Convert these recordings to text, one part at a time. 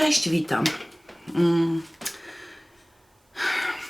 Cześć, witam. Mm.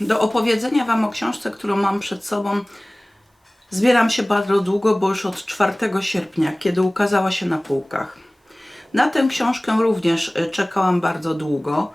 Do opowiedzenia Wam o książce, którą mam przed sobą, zbieram się bardzo długo, bo już od 4 sierpnia, kiedy ukazała się na półkach. Na tę książkę również y, czekałam bardzo długo.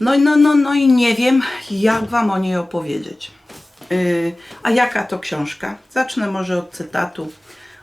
No, no, no, no i nie wiem, jak Wam o niej opowiedzieć. Yy, a jaka to książka? Zacznę może od cytatu,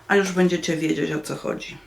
a już będziecie wiedzieć o co chodzi.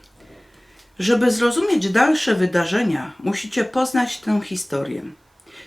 Żeby zrozumieć dalsze wydarzenia, musicie poznać tę historię.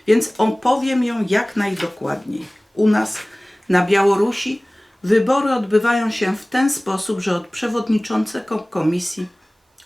Więc opowiem ją jak najdokładniej. U nas na Białorusi wybory odbywają się w ten sposób, że od przewodniczącego komisji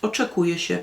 oczekuje się,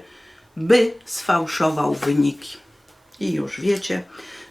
by sfałszował wyniki. I już wiecie,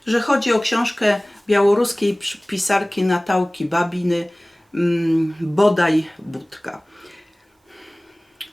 że chodzi o książkę białoruskiej pis- pisarki Natałki Babiny mm, Bodaj Budka.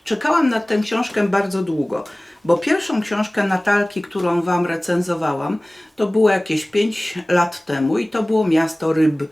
Czekałam na tę książkę bardzo długo, bo pierwszą książkę Natalki, którą Wam recenzowałam, to było jakieś 5 lat temu i to było Miasto Ryb.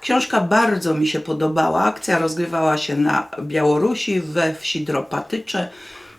Książka bardzo mi się podobała. Akcja rozgrywała się na Białorusi, we wsi Dropatycze.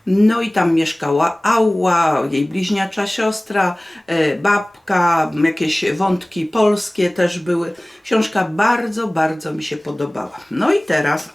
No i tam mieszkała Ała, jej bliźniacza siostra, e, babka, jakieś wątki polskie też były. Książka bardzo, bardzo mi się podobała. No i teraz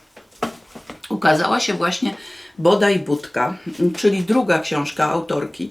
ukazała się właśnie Bodaj Budka, czyli druga książka autorki.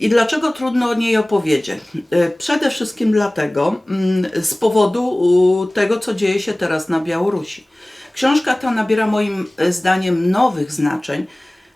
I dlaczego trudno o niej opowiedzieć? E, Przede wszystkim dlatego, mm, z powodu tego, co dzieje się teraz na Białorusi. Książka ta nabiera moim zdaniem nowych znaczeń,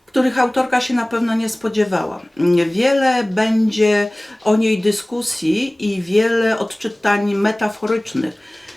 których autorka się na pewno nie spodziewała. Wiele będzie o niej dyskusji i wiele odczytań metaforycznych,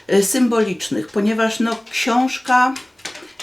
e, symbolicznych, ponieważ no, książka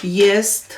jest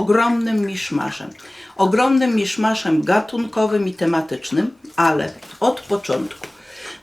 ogromnym miszmaszem. Ogromnym miszmaszem gatunkowym i tematycznym, ale od początku.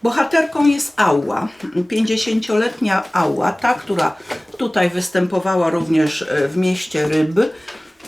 Bohaterką jest Ała, 50-letnia Ała, ta, która tutaj występowała również e, w mieście Ryb.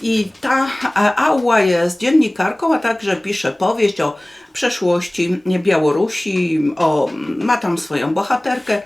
I ta a, Ała jest dziennikarką, a także pisze powieść o przeszłości Białorusi, o, ma tam swoją bohaterkę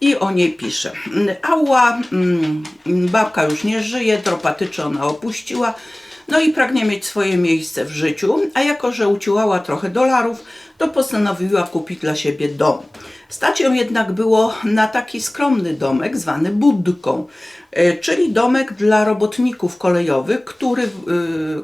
i o niej pisze. Ała, mm, babka już nie żyje, tropatycze ona opuściła, no i pragnie mieć swoje miejsce w życiu, a jako, że uciłała trochę dolarów, to postanowiła kupić dla siebie dom. Stać ją jednak było na taki skromny domek zwany budką, e, czyli domek dla robotników kolejowych, który, y,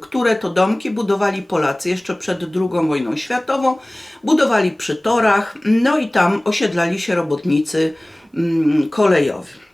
które to domki budowali Polacy jeszcze przed II wojną światową, budowali przy torach, no i tam osiedlali się robotnicy mm, kolejowi.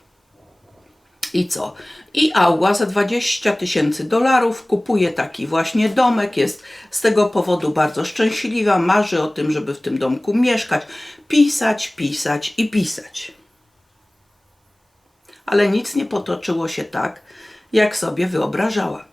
I co? I Ała za 20 tysięcy dolarów kupuje taki właśnie domek, jest z tego powodu bardzo szczęśliwa, marzy o tym, żeby w tym domku mieszkać, pisać, pisać i pisać. Ale nic nie potoczyło się tak, jak sobie wyobrażała.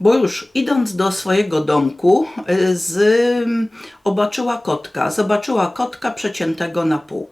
Bo już idąc do swojego domku, y, z, obaczyła kotka, zobaczyła kotka przeciętego na pół.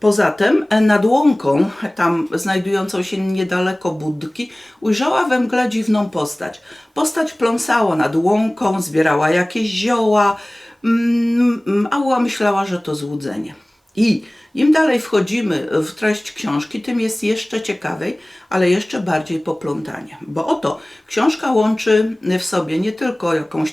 Poza tym e, nad łąką, tam znajdującą się niedaleko budki, ujrzała we mgle dziwną postać. Postać pląsała nad łąką, zbierała jakieś zioła. Mm, mm, Ała myślała, że to złudzenie. I im dalej wchodzimy w treść książki, tym jest jeszcze ciekawej, ale jeszcze bardziej poplątanie. Bo oto książka łączy w sobie nie tylko jakąś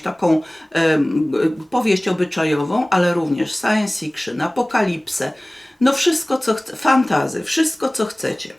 taką em, powieść obyczajową, ale również science fiction, apokalipsę, no wszystko co fantazy, wszystko co chcecie.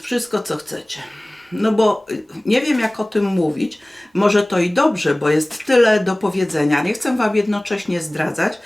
Wszystko co chcecie. No bo y, nie wiem jak o tym mówić. Może to i dobrze, bo jest tyle do powiedzenia. Nie chcę Wam jednocześnie zdradzać,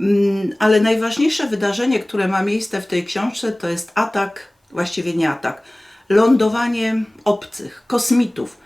Mm, ale najważniejsze wydarzenie, które ma miejsce w tej książce, to jest atak, właściwie nie atak, lądowanie obcych, kosmitów,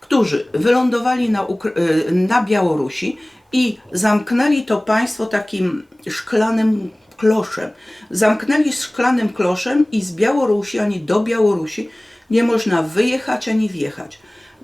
którzy wylądowali na, Ukr- y, na Białorusi i zamknęli to państwo takim szklanym kloszem. Zamknęli szklanym kloszem i z Białorusi ani do Białorusi nie można wyjechać ani wjechać.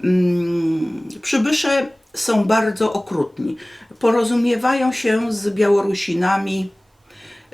Mm, Przybysze są bardzo okrutni. Porozumiewają się z Białorusinami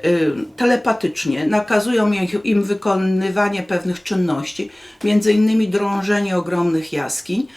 y, telepatycznie, nakazują im, wykonywanie pewnych czynności, między innymi drążenie ogromnych jaskiń,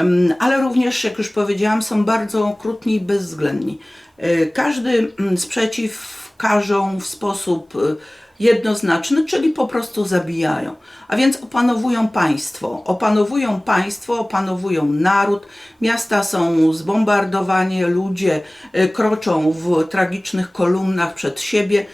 Ym, ale również, jak już powiedziałam, są bardzo okrutni i bezwzględni. Y, Każdy mm, sprzeciw każą w sposób y, jednoznaczny, czyli po prostu zabijają. A więc opanowują państwo, opanowują państwo, opanowują naród, miasta są zbombardowane, ludzie e, kroczą w tragicznych kolumnach przed siebie.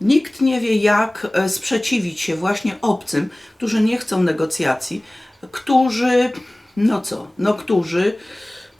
Nikt nie wie, jak e, sprzeciwić się właśnie obcym, którzy nie chcą negocjacji, którzy, no co, no którzy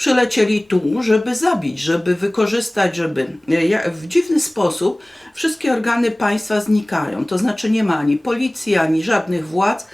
przylecieli tu, żeby zabić, żeby wykorzystać, żeby e, w dziwny sposób wszystkie organy państwa znikają. To znaczy nie ma ani policji, ani żadnych władz.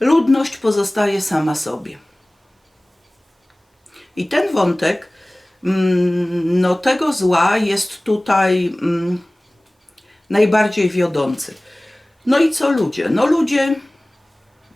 Ludność pozostaje sama sobie. I ten wątek mm, no, tego zła jest tutaj mm, najbardziej wiodący. No i co ludzie? No ludzie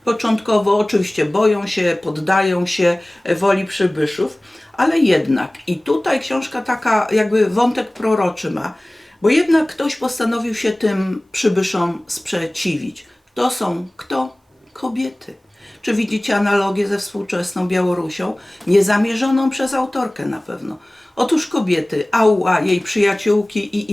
Początkowo oczywiście boją się, poddają się woli przybyszów, ale jednak i tutaj książka taka jakby wątek proroczy ma, bo jednak ktoś postanowił się tym przybyszom sprzeciwić. To są kto? Kobiety. Czy widzicie analogię ze współczesną Białorusią? Niezamierzoną przez autorkę na pewno. Otóż kobiety, Ała, jej przyjaciółki i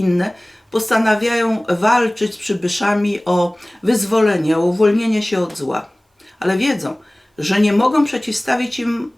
inne postanawiają walczyć z przybyszami o wyzwolenie, o uwolnienie się od zła ale wiedzą, że nie mogą przeciwstawić im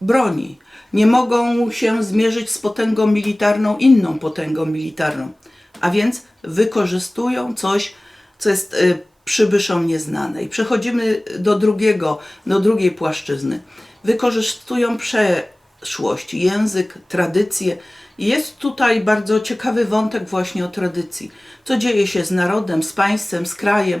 broni, nie mogą się zmierzyć z potęgą militarną, inną potęgą militarną, a więc wykorzystują coś, co jest y, przybyszom nieznane. I przechodzimy do drugiego, do drugiej płaszczyzny. Wykorzystują przeszłość, język, tradycje. Jest tutaj bardzo ciekawy wątek właśnie o tradycji. Co dzieje się z narodem, z państwem, z krajem,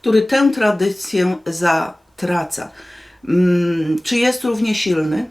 który tę tradycję zatraca. Mm, Czy jest równie silny?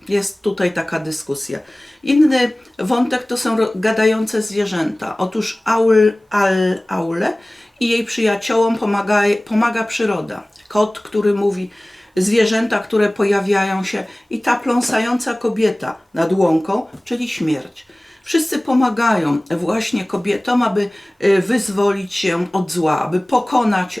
Jest tutaj taka dyskusja. Inny wątek to są gadające zwierzęta. Otóż Aul al Aule i jej przyjaciołom pomaga, pomaga przyroda. Kot, który mówi, zwierzęta, które pojawiają się i ta pląsająca kobieta nad łąką, czyli śmierć. Wszyscy pomagają właśnie kobietom, aby y, wyzwolić się od zła, aby pokonać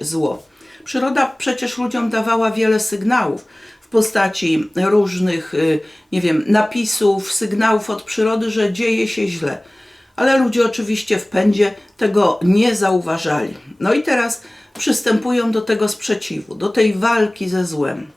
zło. Przyroda przecież ludziom dawała wiele sygnałów w postaci różnych, y, nie wiem, napisów, sygnałów od przyrody, że dzieje się źle. Ale ludzie oczywiście w pędzie tego nie zauważali. No i teraz przystępują do tego sprzeciwu, do tej walki ze złem.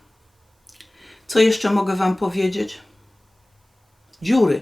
Co jeszcze mogę Wam powiedzieć? Dziury.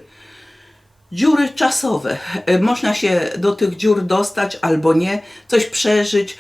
Dziury czasowe. E, Można się do tych dziur dostać albo nie, coś przeżyć.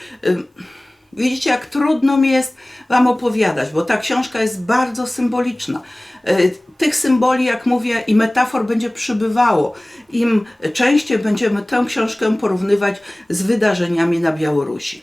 Widzicie, jak trudno mi jest Wam opowiadać, bo ta książka jest bardzo symboliczna. E, Tych symboli, jak mówię, i metafor będzie przybywało. Im częściej będziemy tę książkę porównywać z wydarzeniami na Białorusi.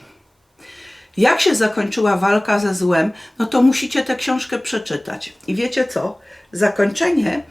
Jak się zakończyła walka ze złem, no to musicie tę książkę przeczytać. I wiecie co? Zakończenie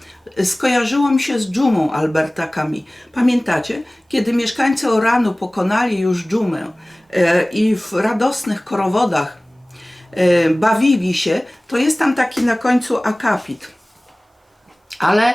skojarzyło mi się z dżumą Alberta Camus. Pamiętacie? Kiedy mieszkańcy Oranu pokonali już dżumę e, i w radosnych korowodach e, bawili się, to jest tam taki na końcu akapit ale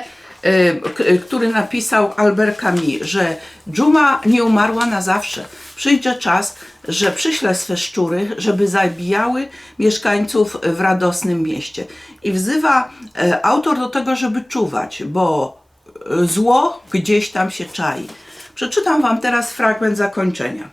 który napisał Albert Camus, że dżuma nie umarła na zawsze. Przyjdzie czas, że przyśle swe szczury, żeby zabijały mieszkańców w radosnym mieście. I wzywa e, autor do tego, żeby czuwać, bo e, zło gdzieś tam się czai. Przeczytam Wam teraz fragment zakończenia.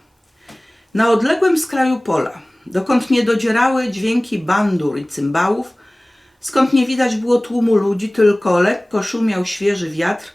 Na odległym skraju pola, dokąd nie docierały dźwięki bandur i cymbałów, skąd nie widać było tłumu ludzi, tylko lekko szumiał świeży wiatr,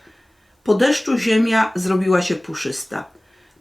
po deszczu ziemia zrobiła się puszysta.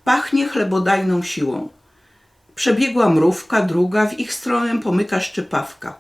Pachnie chlebodajną siłą. Przebiegła mrówka, druga, w ich stronę pomyka szczypawka.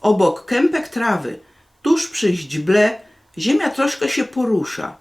Obok kępek trawy, tuż przy źdźble, ziemia troszkę się porusza.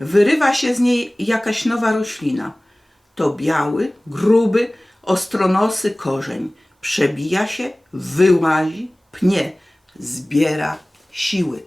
Wyrywa się z niej jakaś nowa roślina. To biały, gruby, ostronosy korzeń. Przebija się, wyłazi, pnie, zbiera siły.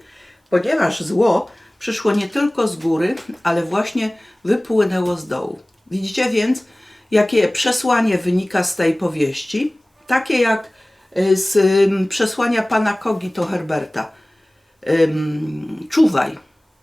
Ponieważ zło przyszło nie tylko z góry, ale właśnie wypłynęło z dołu. Widzicie więc, jakie przesłanie wynika z tej powieści? Takie jak y, z przesłania pana Kogito Herberta. Czuwaj.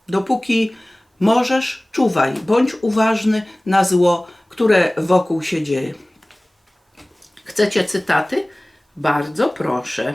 Dopóki możesz, czuwaj. Bądź uważny na zło, które wokół się dzieje. Chcecie cytaty? Bardzo proszę.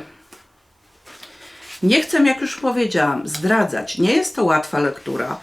Nie chcę, jak już powiedziałam, zdradzać. Nie jest to łatwa lektura,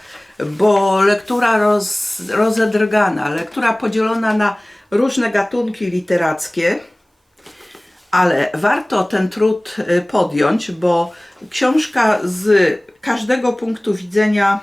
bo lektura roz, rozedrgana, lektura podzielona na różne gatunki literackie, ale warto ten trud y, podjąć, bo książka z każdego punktu widzenia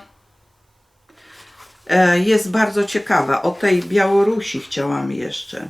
e, jest bardzo ciekawa. O tej Białorusi chciałam jeszcze.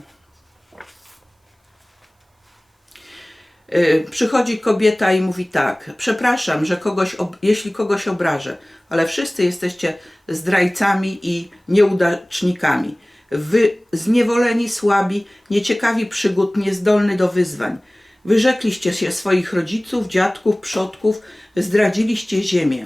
Przychodzi kobieta i mówi tak: Przepraszam, że kogoś, jeśli kogoś obrażę, ale wszyscy jesteście zdrajcami i nieudacznikami. Wy zniewoleni, słabi, nieciekawi przygód, niezdolny do wyzwań. Wyrzekliście się swoich rodziców, dziadków, przodków, zdradziliście ziemię.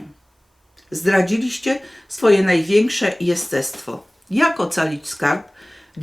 Zdradziliście swoje największe jestestwo. Jak ocalić skarb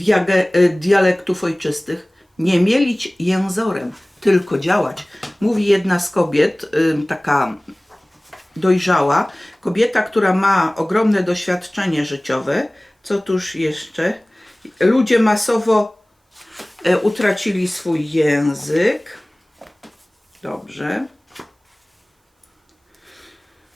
e, dialektów ojczystych? Nie mielić jęzorem, tylko działać. Mówi jedna z kobiet, taka dojrzała, kobieta, która ma ogromne doświadczenie życiowe. Co tuż jeszcze? Ludzie masowo e, utracili swój język. Dobrze.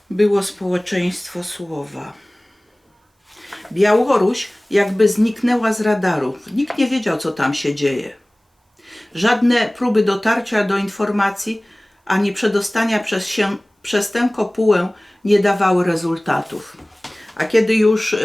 Było społeczeństwo słowa. Białoruś jakby zniknęła z radarów. Nikt nie wiedział, co tam się dzieje. Żadne próby dotarcia do informacji ani przedostania przez, się, przez tę kopułę nie dawały rezultatów. A kiedy już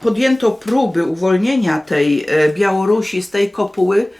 podjęto próby uwolnienia tej e, Białorusi z tej kopuły,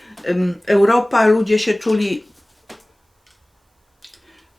Europa, ludzie się czuli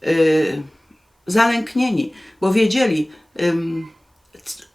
y, zalęknieni, bo wiedzieli,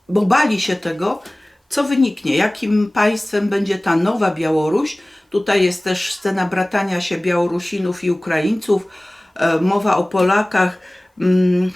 bo bali się tego, co wyniknie, jakim państwem będzie ta nowa Białoruś. Tutaj jest też scena bratania się Białorusinów i Ukraińców, e, mowa o Polakach. Mm,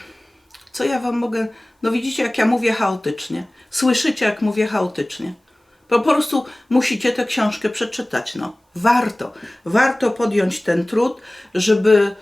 Co ja wam mogę. No widzicie, jak ja mówię chaotycznie. Słyszycie, jak mówię chaotycznie. Po prostu musicie tę książkę przeczytać. No. Warto. Warto podjąć ten trud, żeby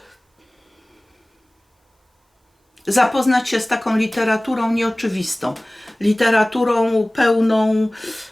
zapoznać się z taką literaturą nieoczywistą. Literaturą pełną,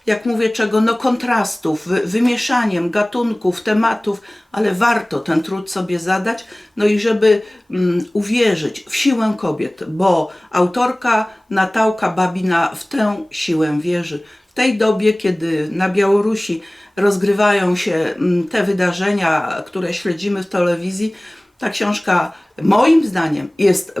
jak mówię czego, no kontrastów, wy, wymieszaniem gatunków, tematów, ale warto ten trud sobie zadać, no i żeby mm, uwierzyć w siłę kobiet, bo autorka Natałka Babina w tę siłę wierzy. W tej dobie, kiedy na Białorusi rozgrywają się mm, te wydarzenia, które śledzimy w telewizji, ta książka moim zdaniem jest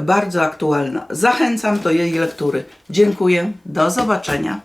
bardzo aktualna. Zachęcam do jej lektury. Dziękuję. Do zobaczenia.